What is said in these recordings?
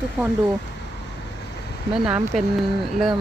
ทุกคนดู แม่น้ำเป็นเริ่ม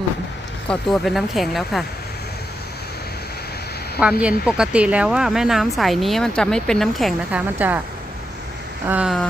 ก่อตัวเป็นน้ำแข็งแล้วค่ะ ความเย็นปกติแล้วว่าแม่น้ำสายนี้มันจะไม่เป็นน้ำแข็งนะคะ มันจะเอ่อ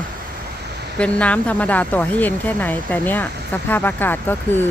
เป็นน้ำธรรมดาต่อให้เย็นแค่ไหน แต่เนี้ยสภาพอากาศก็คือ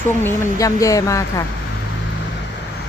ช่วงนี้มันย่ำแย่มากค่ะ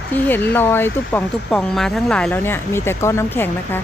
ที่เห็นรอยตุ๊บป่องตุ๊บป่องมาทั้งหลายแล้วเนี่ยมีแต่ก้อนน้ำแข็งนะคะ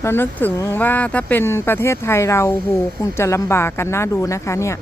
เรานึกถึงว่าถ้าเป็นประเทศไทยเราโหคงจะลำบากกันน่าดูนะคะเนี่ย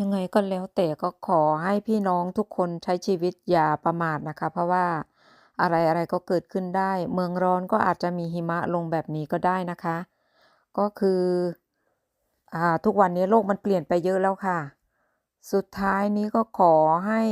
ยังไงก็แล้วแต่ก็ขอให้พี่น้องทุกคนใช้ชีวิตอย่าประมาทนะคะ เพราะว่าอะไรอะไรก็เกิดขึ้นได้ เมืองร้อนก็อาจจะมีหิมะลงแบบนี้ก็ได้นะคะ ก็คืออ่าทุกวันนี้โลกมันเปลี่ยนไปเยอะแล้วค่ะ สุดท้ายนี้ก็ขอให้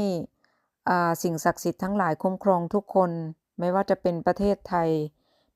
อ่าสิ่งศักดิ์สิทธิ์ทั้งหลายคุ้มครองทุกคน ไม่ว่าจะเป็นประเทศไทย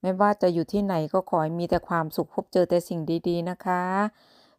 ไม่ว่าจะอยู่ที่ไหนก็ขอให้มีแต่ความสุขพบเจอแต่สิ่งดีๆนะคะ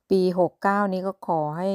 ปี 69 นี้ก็ขอให้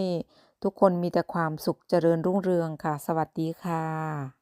ทุกคนมีแต่ความสุขเจริญรุ่งเรืองค่ะ สวัสดีค่ะ